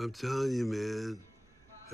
I'm telling you, man.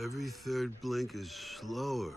Every third blink is slower.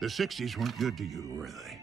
The 60s weren't good to you, were they?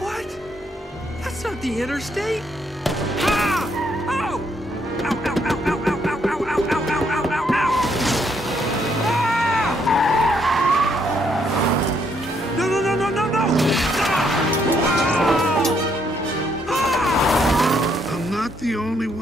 What? That's not the interstate.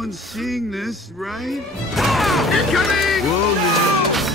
everyone's seeing this, right? Ah! Incoming! Whoa, no!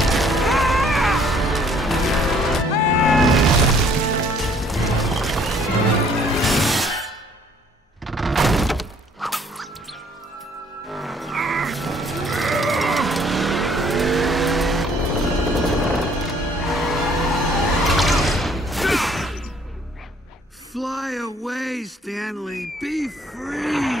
Fly away, Stanley. Be free.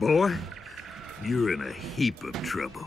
Boy, you're in a heap of trouble.